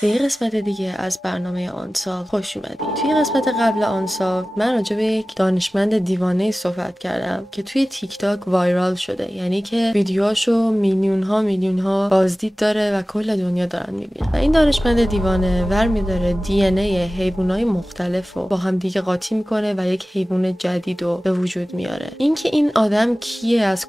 به یه قسمت دیگه از برنامه آنسا خوش اومدید توی قسمت قبل آنسا من راجع به یک دانشمند دیوانه صحبت کردم که توی تیک تاک وایرال شده. یعنی که ویدیوهاشو میلیون ها میلیون ها بازدید داره و کل دنیا دارن می‌بینن. و این دانشمند دیوانه ور میداره دی ان ای مختلف با هم دیگه قاطی می‌کنه و یک حیوان جدید رو به وجود میاره. اینکه این آدم کیه از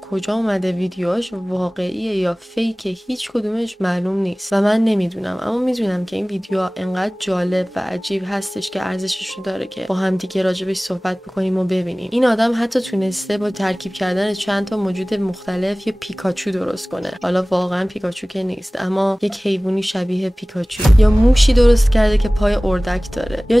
کجا اومده ویدیوهاش واقعیه یا فیکه هیچ کدومش معلوم نیست و من نمی‌دونم. اما می‌دونم که این ویدیو انقدر جالب و عجیب هستش که ارزشش رو داره که با هم دیگه راجبش صحبت بکنیم و ببینیم. این آدم حتی تونسته با ترکیب کردن چند تا موجود مختلف یه پیکاچو درست کنه. حالا واقعا پیکاچو که نیست اما یک حیوانی شبیه پیکاچو. یا موشی درست کرده که پای اردک داره یا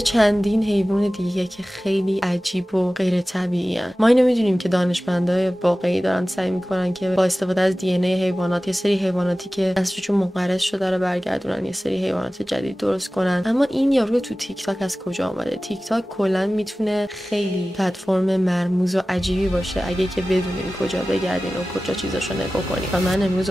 چندین حیوان دیگه که خیلی عجیب و غیر طبیعی ما اینو می‌دونیم که دانشمندای واقعی دارن سعی می‌کنن که با استفاده از دی حیوانات یه سری حیواناتی که نسلشون منقرض شده رو برگردونن یه سری حیوانات جدید درست کنن. اما این یارو تو تیک تاک از کجا آمده؟ تیک تاک کلا می‌تونه خیلی پلتفرم مرموز و عجیبی باشه. اگه که بدونین کجا بگردین و کجا چیزاشو نگاه کنین. و من امروز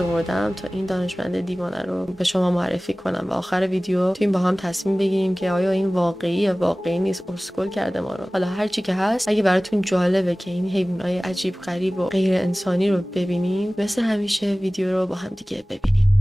آوردم تا این دانشمند دیوانه رو به شما معرفی کنم. و آخر ویدیو این با هم تصمیم بگیریم که آیا این واقعی واقعی نیست. اسکل کرده ما رو. حالا هر چی که هست اگه براتون جالبه که این حیوانات عجیب غریب و غیر انسانی رو ببینین مثل همیشه ویدیو رو با هم دیگه ببینیم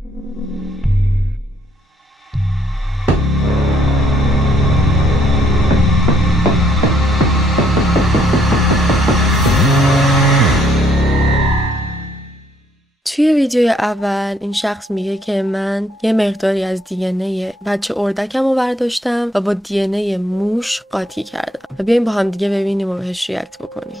ویدیوی اول این شخص میگه که من یه مقداری از دی ای بچه اردکم رو برداشتم و با دی ای موش قاطی کردم. و بیایم با هم دیگه ببینیم و بهش ریاکت بکنیم.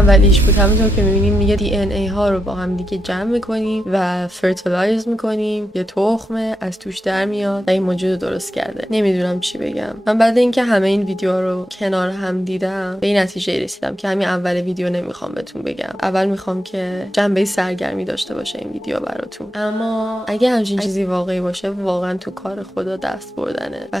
اولیش بود. همونطور که می‌بینیم میگه DNA ها رو با هم دیگه جمع می‌کنیم و fertilize می‌کنیم. یه تخمه از توش در میاد و این موجود درست کرده. نمی‌دونم چی بگم. من بعد اینکه همه این ویدیو رو کنار هم دیدم به این نتیجه رسیدم که همین اول ویدیو نمی‌خوام بهتون بگم. اول می‌خوام که جنبه سرگرمی داشته باشه این ویدیو براتون. اما اگه همچین چیزی واقعی باشه واقعا تو کار خدا دست بردنه و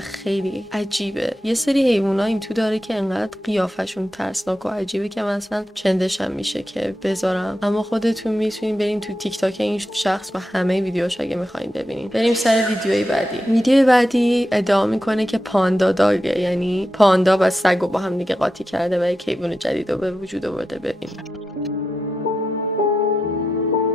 خیلی عجیبه. یه سری حیونا این تو داره که انقدر قیافشون ترسناک و عجیبه که مثلا چندشم میشه که بذارم. اما خودتون می‌تونین برین تو تیک تاک این شخص و همه ویدیوش اگه می‌خواین ببینین. بریم سر ویدیوی بعدی. ویدیو بعدی ادعا می‌کنه که پاندا داگه یعنی پاندا و سگ با هم دیگه قاطی کرده و یک حیوان جدید رو به وجود آورده. ببینیم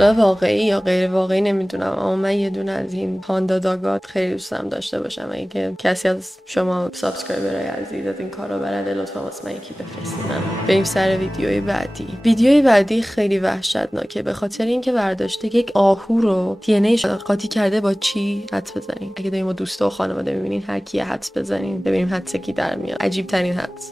حالا واقعی یا غیر واقعی نمی‌دونم اما من یه دونه از این panda dog ها خیلی دوستم داشته باشم. اگه کسی از شما subscriber ای عزیز از این کارو بلده لطفا واسه من یکی بفرستین. بریم سر ویدیوی بعدی. ویدیوی بعدی خیلی وحشتناکه به خاطر اینکه برداشته یک آهو رو DNA قاطی کرده با چی؟ حدس بزنین. اگه داریم با دوستا و خانواده می‌بینین هر کی حدس بزنین. ببینیم حدس کی در میاد. عجیب ترین حدس.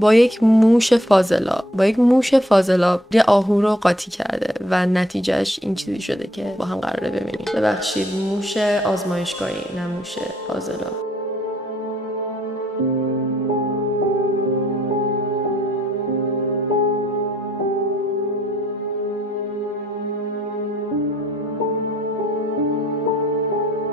با یک موش فاضلاب با یک موش فاضلاب یه آهو رو قاطی کرده و نتیجهش این چیزی شده که با هم قراره ببینیم. ببخشید موش آزمایشگاهی نه موش فاضلا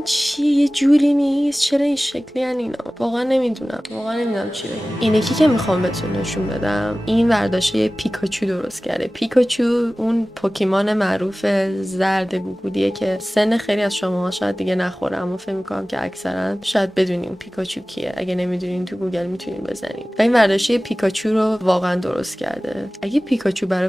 این این چی؟ یه جوری نیست؟ چرا این شکلی هن اینا؟ واقعا نمی‌دونم. واقعا نمی‌دونم چی بگم. اینکی که می‌خوام بهتون نشون بدم این ورداشته پیکاچو درست کرده. پیکاچو اون پوکمون معروف زرد گوگولیه که سن خیلی از شما شاید دیگه نخوره اما فکر می‌کنم که اکثرا شاید بدونیم پیکاچو کیه. اگه نمی‌دونین تو گوگل می‌تونین بزنین. و این ورداشته پیکاچو رو واقعا درست کرده. اگه پیکاچو برای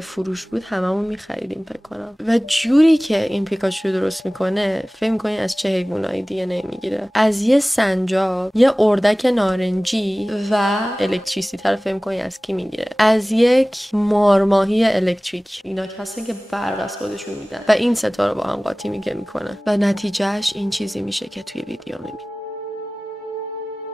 فروش بود هممون میخریدیم فکر کنم. و جوری که این پیکاچو درست می‌کنه فکر می‌کنین از چه حیوانایی دی می‌گیره. از یه سنجاب یه اردک نارنجی و الکتریسیته رو فکر می‌کنین از کی می‌گیره. از یک مارماهی الکتریک. اینا هستن که برق از خودشون میدن. و این ستا رو با هم قاطی میگه می‌کنه. و نتیجهش این چیزی میشه که توی ویدیو می‌بینید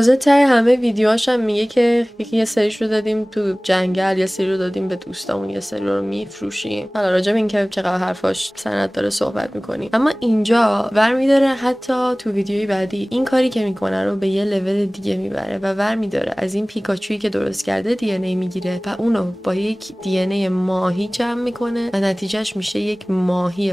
تازه تای همه ویدیوهاش هم میگه که یه سریش رو دادیم تو جنگل یه سری رو دادیم به دوستامون یه سری رو میفروشیم. حالا راجع به اینکه چقدر حرفاش سند داره صحبت می‌کنیم. اما اینجا ور میداره حتی تو ویدیوی بعدی این کاری که می‌کنه رو به یه لول دیگه می‌بره و ور میداره از این پیکاچویی که درست کرده دی ای می‌گیره و اونو با یک دی ماهی جمع می‌کنه و نتیجهش میشه یک ماهی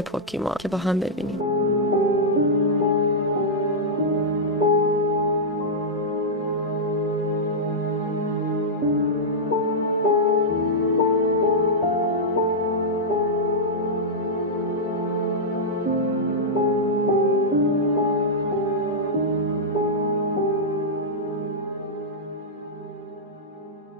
پوکیمان که با هم ببینیم.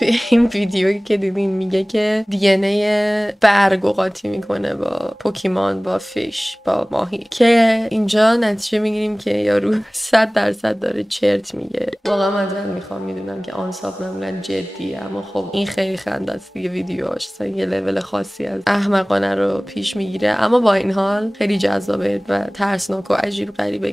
توی این ویدیویی که دیدین میگه که دی ای برگ قاطی می‌کنه با پوکیمان با فیش با ماهی. که اینجا نتیجه می‌گیریم که یارو صد درصد داره چرت میگه. واقعا من می‌خوام می‌دونم که آنصاف معمولا جدیه اما خب این خیلی خنده است دیگه ویدیوهاش. یه لول خاصی از احمقانه رو پیش می‌گیره. اما با این حال خیلی جذابه و ترسناک و عجیب غریبه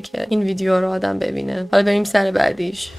که این ویدیو رو آدم ببینه. حالا بریم سر بعدیش.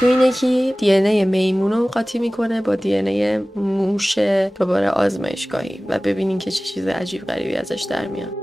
تو اینه که دی ای میمون رو قاطی می‌کنه با دی ای موش دوباره آزمایشگاهی و ببینین که چه چیز عجیب غریبی ازش در میاد.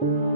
حالا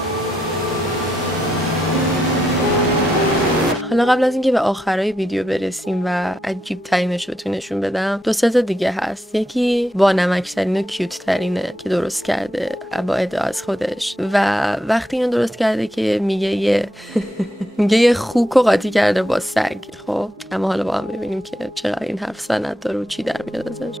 قبل از اینکه به آخرای ویدیو برسیم و عجیب ترینش بهتون نشون بدم دو سه دیگه هست. یکی با نمکترین و کیوت ترینه که درست کرده با ادعا از خودش. و وقتی اینو درست کرده که میگه یه میگه یه خوک و قاطی کرده با سگ. خب اما حالا با هم ببینیم که چقدر این حرف سند داره و چی در میاد ازش.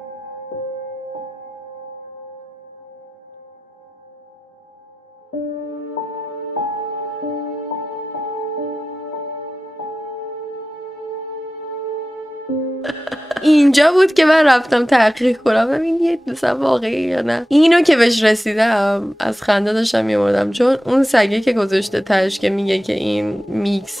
اینجا بود که من رفتم تحقیق کنم. ببینم مثلا واقعی یا نه. اینو که بهش رسیدم از خنده داشتم میمردم چون اون سگه که گذاشته تهش که میگه که این میکس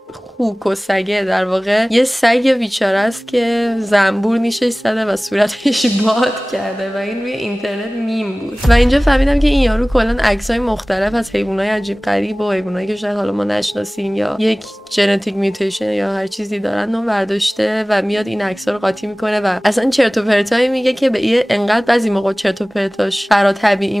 خوک و سگه در واقع یه سگ بیچاره است که زنبور نیشش زده و صورتش باد کرده و این روی اینترنت میم بود. و اینجا فهمیدم که این یارو کلا عکسای مختلف از حیوانای عجیب غریب و حیوانایی که شاید حالا ما نشناسیم یا یک genetic mutation یا هر چیزی دارن و برداشته و میاد این رو قاطی می‌کنه و اصلا چرت و پرتایی میگه که به یه انقدر بعضی موقع چرت و پرتاش فرا طبیعی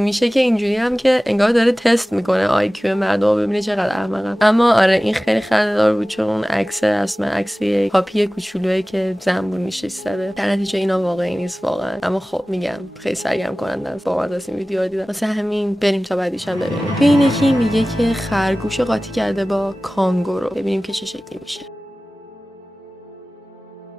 میشه که اینجوری هم که انگار داره تست می‌کنه IQ مردم ببینه چقدر احمقن. اما آره این خیلی خنده‌دار بود چون عکس اصلا عکس یه puppy کوچولویی که زنبور ایستاده. در نتیجه اینا واقعی نیست واقعا. اما خب میگم خیلی سرگرم کننده است واقعا از این ویدیو دیدم. واسه همین بریم تا بعدیش هم ببینیم. ببین یکی میگه که خرگوش قاطی کرده با کانگورو. ببینیم که چه شکلی میشه.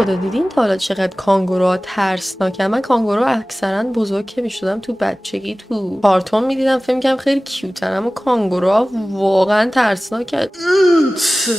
خدا دیدین تا حالا چقدر کانگوروها ترسناکن. من کانگورو اکثرا بزرگ که می‌شدم تو بچگی تو کارتون می‌دیدم. فکر می‌کنم خیلی کیوتن اما کانگوروها واقعا ترسناکن.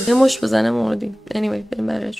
یه مش بزنه مردیم anyway بریم برای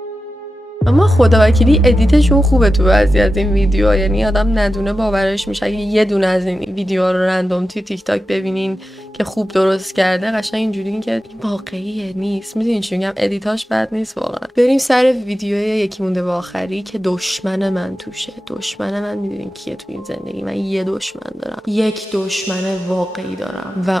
اما خدا وکیلی edit شون خوبه تو بعضی از این ویدیوها. یعنی آدم ندونه باورش میشه. اگه یه دونه از این ویدیوها رو random توی تیک تاک ببینین که خوب درست کرده قشنگ اینجوری که واقعیه نیست. می‌دونین چی میگم؟ edit اش بد نیست واقعا. بریم سر ویدیو یکی مونده به آخری که دشمن من توشه. دشمن من می‌دونین کیه تو این زندگی؟ من یه دشمن دارم. یک دشمن واقعی دارم و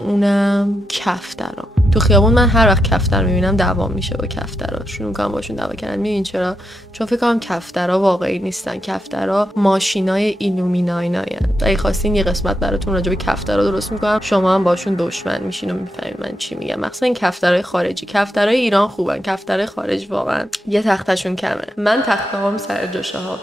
اونم کفتران. تو خیابون من هر وقت کفتر می‌بینم دعوام میشه با کفترا. شروع کنم باشون دعوا کردن. میبین چرا؟ چون فکر کنم کفترا واقعی نیستن. کفترا ماشینای ایلومیناتی‌ان اگه خواستین یه قسمت براتون راجع به کفترا درست می‌کنم. شما هم باشون دشمن میشین و می‌فهمین من چی میگم. مثلا این کفترای خارجی. کفترای ایران خوبن. کفترای خارج واقعا یه تختشون کمه. من تختهام سر جاشه ها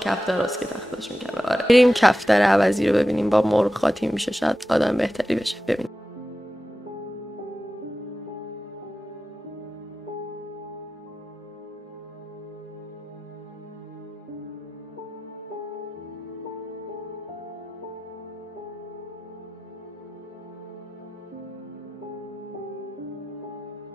کفتراست که تختشون کمه. آره. بریم کفتر عوضی رو ببینیم. با مرغ قاطی میشه. شاید آدم بهتری بشه. ببینیم.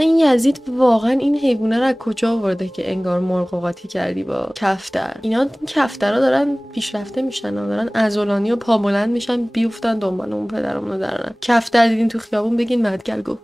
این یزید واقعا این حیوانه رو کجا آورده که انگار مرغ قاطی کردی با کفتر؟ اینا این کفترها دارن پیشرفته میشن دارن ازولانی و پابلند میشن بیفتن دنبال اون پدرمون رو درن کفتر دیدین تو خیابون؟ بگین مدگل گفت.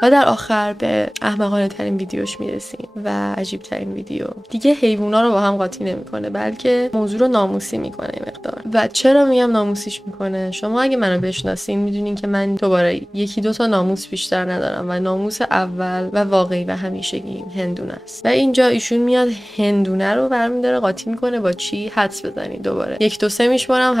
و در آخر به احمقانه ترین ویدیوش می‌رسیم و عجیب ترین ویدیو. دیگه حیوونا رو با هم قاطی نمی‌کنه بلکه موضوع رو ناموسی می‌کنه مقدار. و چرا میگم ناموسیش می‌کنه؟ شما اگه منو بشناسین می‌دونین که من دوباره یکی دو تا ناموس بیشتر ندارم و ناموس اول و واقعی و همیشگی هندونه است. و اینجا ایشون میاد هندونه رو برمیداره قاطی می‌کنه با چی؟ حدس بزنید دوباره. یک دو سه میشمارم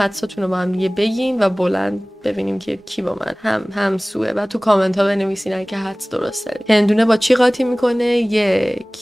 حدساتون رو با هم دیگه بگین و بلند ببینیم که کی با من هم هم سوه و تو کامنت ها بنویسین که حدس درست دارید هندونه با چی قاطی می‌کنه؟ یک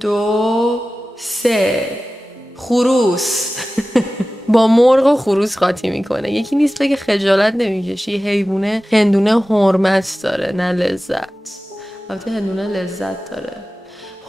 دو سه. خروس. با مرغ و خروس قاطی می‌کنه. یکی نیست بگه خجالت نمی‌کشی. حیوانه هندونه حرمت داره نه لذت. البته هندونه لذت داره.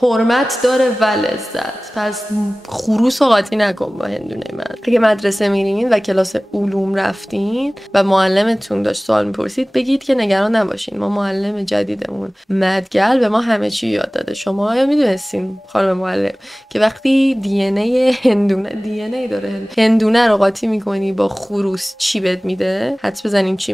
حرمت داره و لذت. پس خروس و قاطی نکن با هندونه من. اگه مدرسه میرین و کلاس علوم رفتین و معلمتون داشت سوال می‌پرسید بگید که نگران نباشین. ما معلم جدیدمون مدگل به ما همه چی یاد داده. شما آیا می‌دونستین خانم معلم که وقتی دی ای هندونه دی ای داره. هندونه رو قاطی می‌کنی با خروس چی بهت میده؟ حدس بزنین چی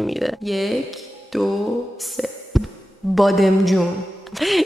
میده؟ یک دو سه. بادمجون.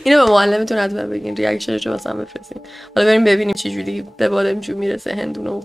اینو به معلمتون حتما بگین ریاکشنشو واسه هم بفرستین. حالا بریم ببینیم چه جوری به بادمجون می‌رسه هندونه و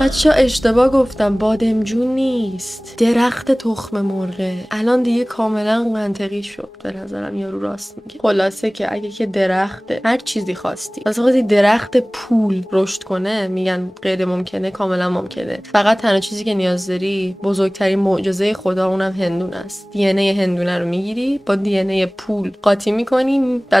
بچه اشتباه گفتم بادمجون نیست. درخت تخم مرغه. الان دیگه کاملا منطقی شد. به نظرم یارو راست میگه. خلاصه که اگه که درخت هر چیزی خواستی. واسه خواستی درخت پول رشد کنه میگن غیر ممکنه کاملا ممکنه. فقط تنها چیزی که نیاز داری بزرگترین معجزه خدا اونم هندون است. دی هندونه رو می‌گیری با دی پول قاطی می‌کنی در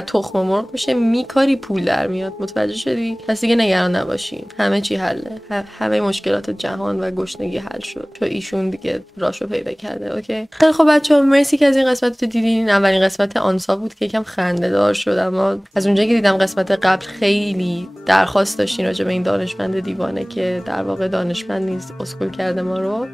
تخم مرغ میشه میکاری پول در میاد. متوجه شدی؟ پس دیگه نگران نباشین همه چی حله. همه مشکلات جهان و گشنگی حل شد. چون ایشون دیگه راشو پیدا کرده okay؟ خیلی خب بچه‌ها مرسی که از این قسمت رو دیدین. اولین قسمت آنسالود بود که یکم خنده دار شد اما از اونجا که دیدم قسمت قبل خیلی درخواست داشتین راجع به این دانشمند دیوانه که در واقع دانشمند نیست اسکول کرده ما رو.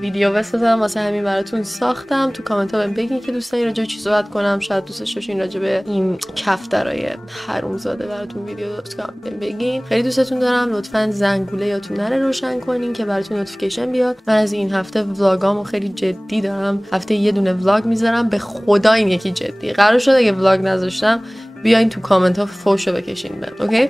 ویدیو بسازم واسه همین براتون ساختم. تو کامنت ها بگین که دوستان راجع به چی صحبت کنم. شاید دوستش داشتین راجع به این کفترای حروم زاده براتون ویدیو درست کنم بگین. خیلی دوستتون دارم. لطفا زنگوله یاتون نره. روشن کنین که براتون notification بیاد. من از این هفته vlog امو خیلی جدی دارم. هفته یه دونه vlog می‌ذارم. به خدا این یکی جدی. قرار شد اگه vlog نذاشتم بیاین تو کامنت ها فوشو بکشین بهم okay؟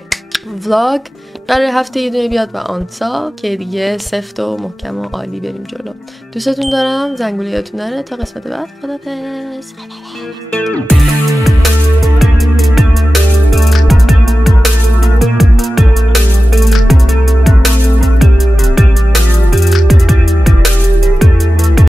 vlog قرار هفته یه دونه بیاد و آنسالود که دیگه سفت و محکم و عالی بریم جلو. دوستتون دارم. زنگوله یاتون نره. تا قسمت بعد. خدا